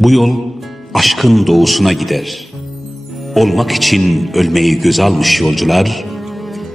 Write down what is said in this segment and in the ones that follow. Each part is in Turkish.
Bu yol aşkın doğusuna gider. Olmak için ölmeyi göz almış yolcular,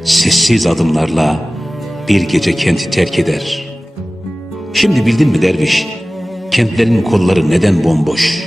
sessiz adımlarla bir gece kenti terk eder. Şimdi bildin mi derviş, kentlerin kolları neden bomboş?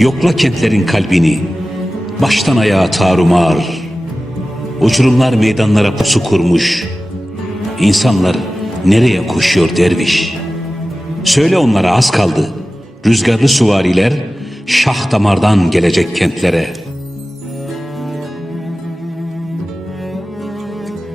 Yokla kentlerin kalbini, baştan ayağa tarumar. Uçurumlar meydanlara pusu kurmuş. İnsanlar nereye koşuyor derviş? Söyle onlara az kaldı. Rüzgarlı suvariler şah damardan gelecek kentlere.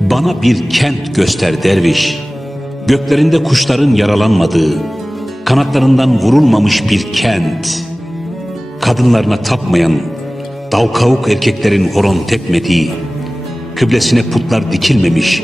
Bana bir kent göster derviş. Göklerinde kuşların yaralanmadığı, kanatlarından vurulmamış bir kent. Kadınlarına tapmayan, dal erkeklerin horon tepmediği, kıblesine putlar dikilmemiş,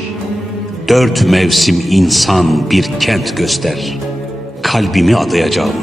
dört mevsim insan bir kent göster. Kalbimi adayacağım.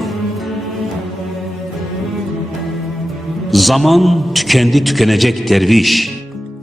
Zaman tükendi tükenecek derviş.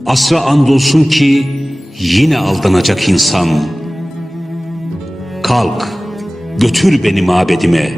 Asra andolsun ki yine aldanacak insan. Kalk, götür beni mabedime.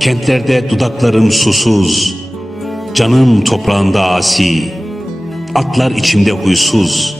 Kentlerde dudaklarım susuz, canım toprağında asi. Atlar içimde huysuz.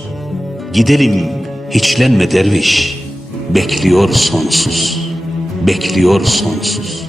Gidelim, hiçlenme derviş. Bekliyor sonsuz, bekliyor sonsuz.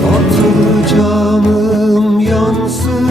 Tatlı canım yansın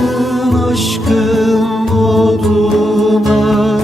aşkın oduna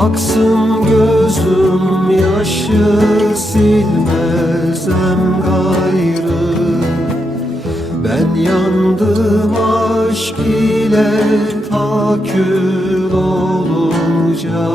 Aksın gözüm yaşı silmezem gayrı Ben yandım aşk ile takül olunca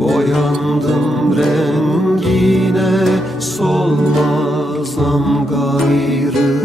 Boyandım rengine solmazam gayrı.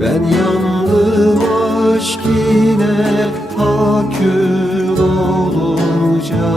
Ben yandım aşk ile takül olunca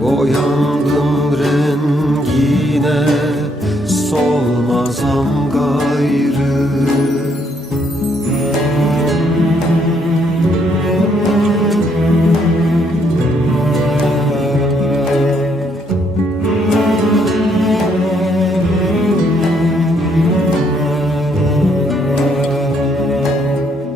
Boyandım rengine solmazam gayrı